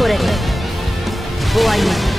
これで終わります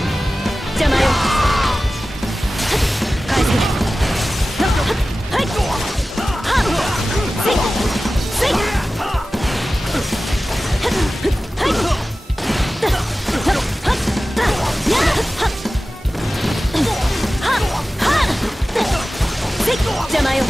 備えよ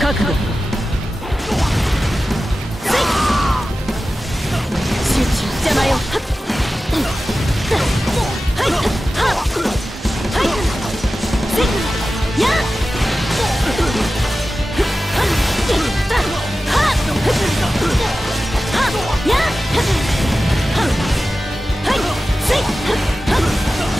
覚悟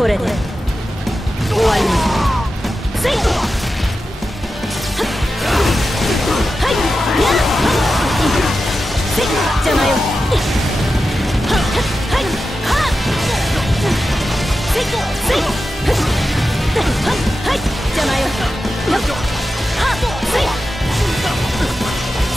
これで。終わりにせい。はい。やせい。邪魔よはい。はせい。せい。はい。邪魔よはせい。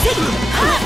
せい。は